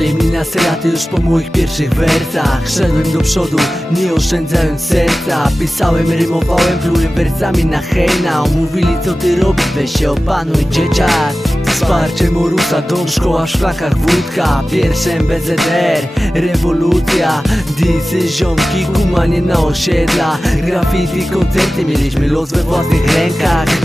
Pali mi na straty już po moich pierwszych wersach. Szedłem do przodu, nie oszczędzając serca. Pisałem, rymowałem, plułem wersami na hejna. Mówili co ty robisz, weź się opanuj dzieciak. Wsparcie Morusa, dom, szkoła, w szlakach wódka. Pierwsze MBZR, rewolucja. Disy, ziomki, kumanie na osiedla. Graffiti, koncerty, mieliśmy los we własnych rękach.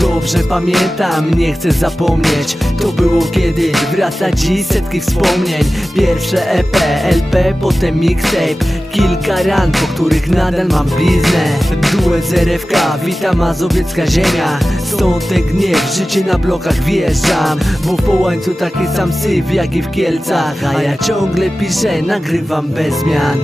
Dobrze pamiętam, nie chcę zapomnieć. To było kiedyś, wraca dziś setki wspomnień Pierwsze EP, LP, potem mixtape. Kilka ran, po których nadal mam bliznę. Duet z RFK, witam mazowiecka ziemia. Stąd ten gniew, życie na blokach wjeżdżam. Bo w połańcu taki sam syf jak i w Kielcach. A ja ciągle piszę, nagrywam bez zmian.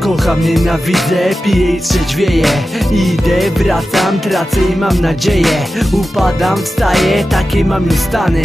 Kocham, nienawidzę, piję i trzeźwieję. Idę, wracam, tracę i mam nadzieję. Upadam, wstaję, takie mam już stany.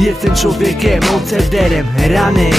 Jestem człowiekiem, ocederem, rany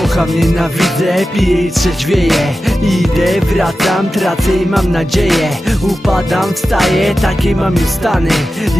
Kocham, nienawidzę, piję i trzeźwieję. Idę, wracam, tracę i mam nadzieję. Upadam, wstaję, takie mam już stany.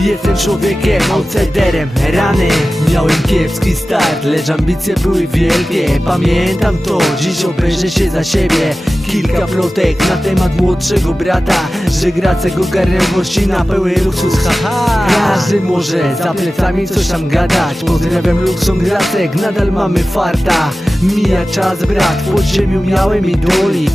Jestem człowiekiem, ocederem, rany. Miałem kiepski start, lecz ambicje były wielkie. Pamiętam to, dziś obejrzę się za siebie. Kilka plotek na temat młodszego brata Że Gracego garniał gości na pełen luksus, haha Każdy może za plecami coś tam gadać. Pozdrawiam Luxon Gracek, nadal mamy farta Mija czas brat, w podziemiu miałem idoli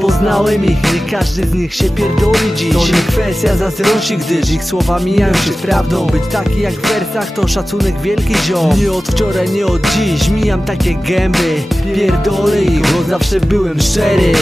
Poznałem ich, nie każdy z nich się pierdoli dziś. To nie kwestia zazdrości, gdyż ich słowa mijają się z prawdą. Być taki jak w wersach to szacunek wielki ziom. Nie od wczoraj, nie od dziś, mijam takie gęby. Pierdolę ich, bo zawsze byłem szczery.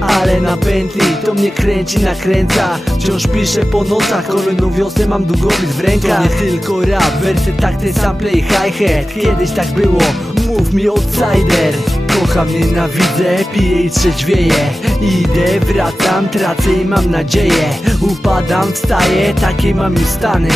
Ale na pętli to mnie kręci, nakręca. Wciąż piszę po nocach, kolejną wiosnę mam długopis w rękach. To nie tylko rap, wersy, takty, sample i hi-hat. Kiedyś tak było, mów mi outsider Kocham, nienawidzę, piję i trzeźwieję. Idę, wracam, tracę i mam nadzieję. Upadam, wstaję, takie mam już stany.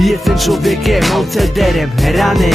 Jestem człowiekiem, outsiderem, rany.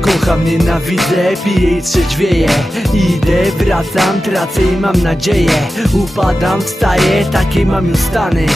Kocham, nienawidzę, piję i trzeźwieję. Idę, wracam, tracę i mam nadzieję. Upadam, wstaję, takie mam już stany.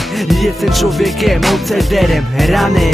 Jestem człowiekiem, outsiderem, rany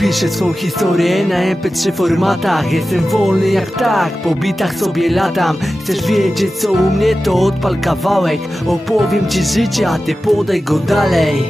Piszę swą historię na MP3 formatach. Jestem wolny jak tak, po bitach sobie latam. Chcesz wiedzieć co u mnie, to odpal kawałek. Opowiem ci życie, a ty podaj go dalej.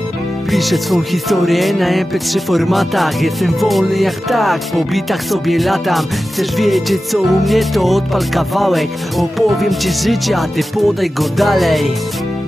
Piszę swą historię na MP3 formatach. Jestem wolny jak tak, po bitach sobie latam. Chcesz wiedzieć co u mnie, to odpal kawałek. Opowiem ci życie, a ty podaj go dalej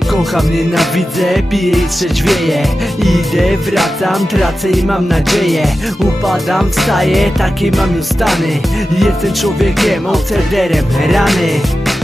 Kocham, nienawidzę, piję i trzeźwieję. Idę, wracam, tracę i mam nadzieję. Upadam, wstaję, takie mam już stany. Jestem człowiekiem, ocederem, rany.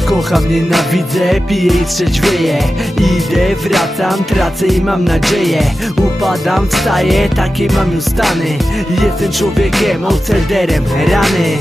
Kocham, nienawidzę, piję i trzeźwieję. Idę, wracam, tracę i mam nadzieję. Upadam, wstaję, takie mam już stany. Jestem człowiekiem, ocederem, rany